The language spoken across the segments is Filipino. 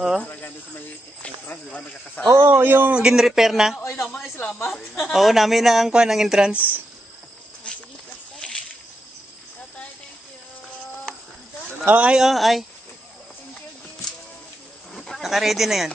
Oh. Oo, yung gin-repair na. Oy naman, salamat. Oo, namin na ang kuhan ang entrance. Oh, ay, oh, ay. Naka-ready na yan.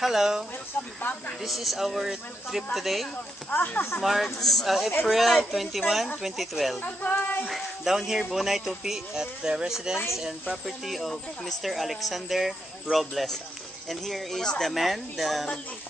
Hello. This is our trip today. March, uh, April 21, 2012. Down here, Bunay Tupi at the residence and property of Mr. Alexander Robles. And here is the man, the,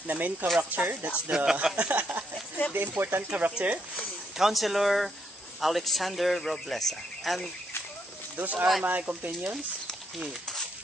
the main character. That's the the important character. Councilor Alexander Robles. And those are my companions. He-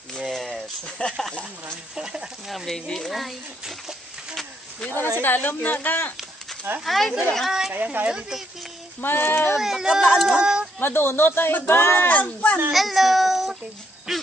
Yes. Nga, baby. Dito na sa dalom na ka. Ay, good eye. Kaya, kaya Hello, dito. Ma, Hello. madunot ay ban. Hello.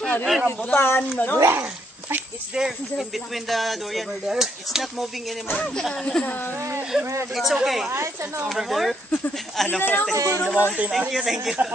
Rambutan. No. It's there in between the durian. It's not moving anymore. It's okay. It's over there. Ano Thank you, thank you.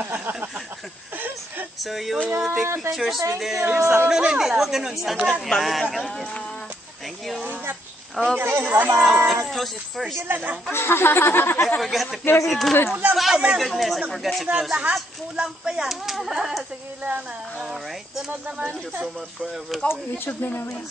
So you take pictures with them. No, no, hindi. Huwag ganun. Stand up. Yan. Thank you. Okay. Oh, close it first, you know. I forgot to close it. Oh my goodness, I forgot to close it. kulang pa yan. Sige lang na. Alright. Sunod naman. YouTube na naman.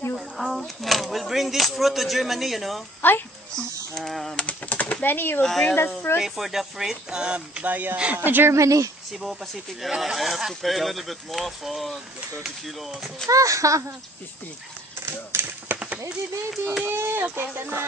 You, oh. We'll bring this fruit to Germany, you know. Ay, Um, Benny, you will bring that I'll pay fruit for the freight um, via to Germany. Cebu Pacific I Airlines. have to pay a little bit more for the 30 kilo or so. Baby, baby. Okay ka na.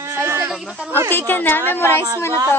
Okay ka na? Memorize mo na to?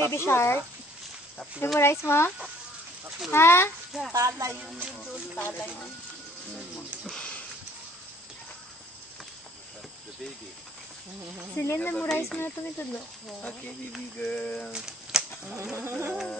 Baby shark? Memorize mo? Ha? Tala yun yun. Tala yun. Celine, memorize mo na to mitudlo. Okay, baby girl.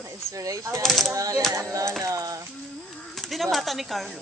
Inspiration. Lola, lola. Hindi na mata ni Carlo.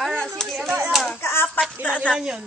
Ah, sige. Kaapat Ilan, ilan yun?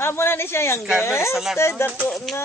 Ah, muna ni siya yung Carmen guest. Ay, dako na.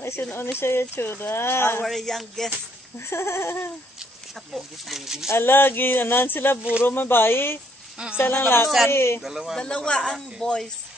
Ay, sinuon ni siya yung tsura. Our youngest. Youngest baby. Alagi, anan sila, buro mabayi. Isa lang laki. Dalawa. Dalawa ang boys.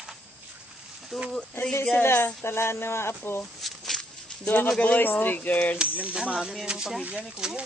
Two, three sila. Tala na mga apo. Dua ka boys, three girls. Biglang dumami ang pamilya ni Kuya.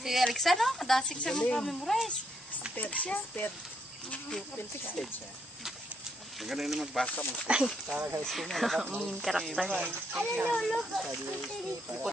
Si Alexa, no? Kadasik siya mo memorize. Sped, sped. Ang galing na magbasa mo. Main karakter.